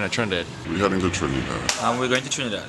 going to Trinidad. We're heading to Trinidad. And we're going to Trinidad.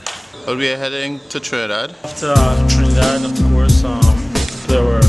Well, we are heading to Trinidad. After uh, Trinidad, of course, um, there were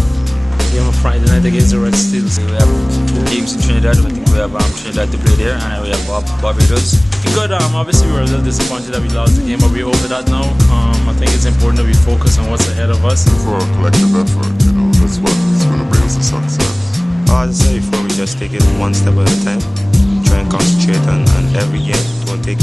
game of Friday night against the Red Steels. We have two games in Trinidad. I think we have um, Trinidad to play there, and we have Bob, Barbados. Good. Um, obviously, we were a little disappointed that we lost the game, but we're over that now. Um, I think it's important that we focus on what's ahead of us. For a collective effort, you know, that's what's going to bring us to success. As I said before, we just take it one step at a time.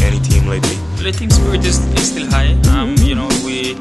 Any team lightly. The team spirit is, is still high. Um, you know, we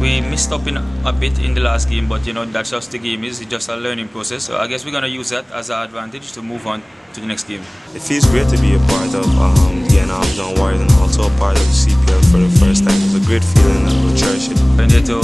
we missed up in a bit in the last game, but you know that's just the game is. It's just a learning process. So I guess we're gonna use that as an advantage to move on to the next game. It feels great to be a part of um, the Amazon Warriors and also a part of the CPL for the first time. It's a great feeling and we'll cherish it. And there to,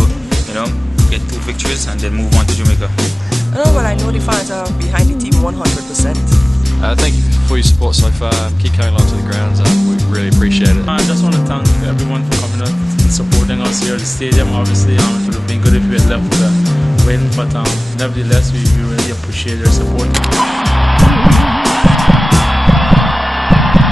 you know, get two victories and then move on to Jamaica. I know, well, I know the fans are behind the team 100%. Uh, thank you for your support so far. Keep coming along to the grounds. Um, we really appreciate it. I just want to thank everyone for coming out and supporting us here at the stadium. Obviously, um, it would have been good if we had left with a win, but um, nevertheless, we, we really appreciate your support.